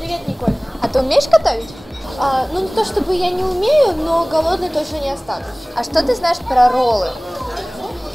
Привет, Николь. А ты умеешь готовить? А, ну, не то чтобы я не умею, но голодной точно не останусь. А что ты знаешь про роллы?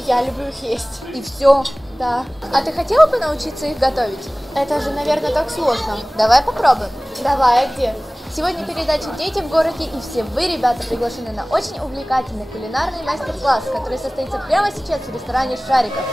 Я люблю их есть. И все. Да. А ты хотела бы научиться их готовить? Это же, наверное, так сложно. Давай попробуем. Давай, а где? Сегодня передача «Дети в городе» и все вы, ребята, приглашены на очень увлекательный кулинарный мастер-класс, который состоится прямо сейчас в ресторане «Шариков».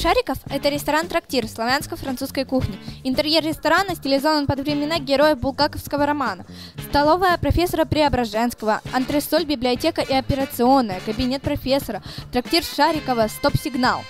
Шариков – это ресторан-трактир славянско-французской кухни. Интерьер ресторана стилизован под времена героев булгаковского романа. Столовая профессора Преображенского, антресоль, библиотека и операционная, кабинет профессора, трактир Шарикова, стоп-сигнал.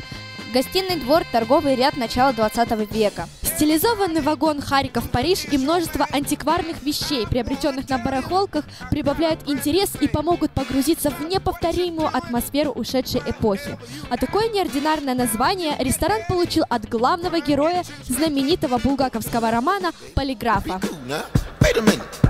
Гостиный двор, торговый ряд начала 20 века. Стилизованный вагон Харьков-Париж и множество антикварных вещей, приобретенных на барахолках, прибавляют интерес и помогут погрузиться в неповторимую атмосферу ушедшей эпохи. А такое неординарное название ресторан получил от главного героя знаменитого булгаковского романа «Полиграфа». М, как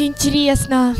все интересно.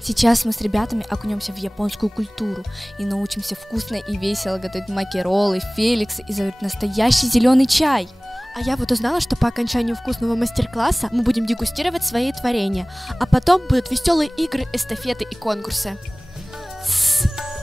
Сейчас мы с ребятами окунемся в японскую культуру и научимся вкусно и весело готовить макеролы, феликсы и заварить настоящий зеленый чай. А я вот узнала, что по окончанию вкусного мастер-класса мы будем дегустировать свои творения, а потом будут веселые игры, эстафеты и конкурсы.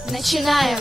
Начинаем.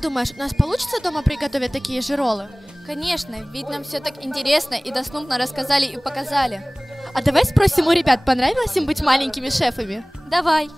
Как думаешь, у нас получится дома приготовить такие же роллы? Конечно, ведь нам все так интересно и доступно рассказали и показали. А давай спросим у ребят, понравилось им быть маленькими шефами? Давай.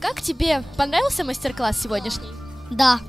Как тебе понравился мастер-класс сегодняшний? Да.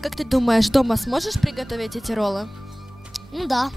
Как ты думаешь, дома сможешь приготовить эти роллы? Ну да.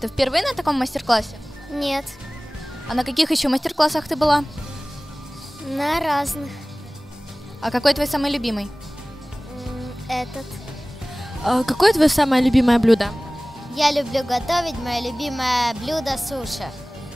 Ты впервые на таком мастер-классе? Нет. А на каких еще мастер-классах ты была? На разных. А какой твой самый любимый? Этот. А какое твое самое любимое блюдо? Я люблю готовить мое любимое блюдо суши.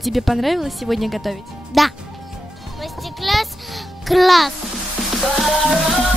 Тебе понравилось сегодня готовить? Да. Мастер-класс класс. Скажите,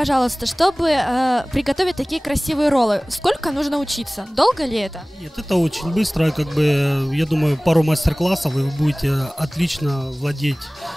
пожалуйста, чтобы э, приготовить такие красивые роллы, сколько нужно учиться? Долго ли это? Нет, это очень быстро, как бы, я думаю, пару мастер-классов, и вы будете отлично владеть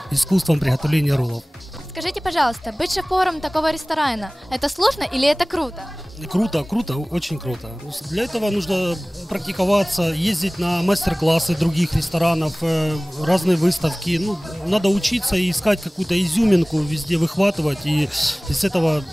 искусством приготовления роллов. Скажите, пожалуйста, быть шеф-поваром такого ресторана, это сложно или это круто? Круто, круто, очень круто. Для этого нужно практиковаться, ездить на мастер-классы других ресторанов, э, разные выставки. Ну, надо учиться и искать какую-то изюминку, везде выхватывать и из этого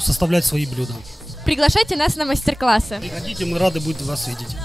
составлять свои блюда. Приглашайте нас на мастер-классы. Приходите, мы рады будем вас видеть.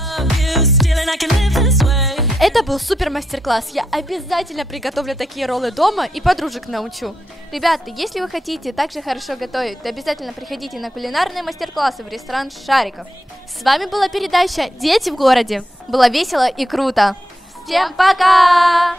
Это был супер мастер-класс. Я обязательно приготовлю такие роллы дома и подружек научу. Ребята, если вы хотите также хорошо готовить, то обязательно приходите на кулинарные мастер-классы в ресторан «Шариков». С вами была передача «Дети в городе». Было весело и круто. Всем пока!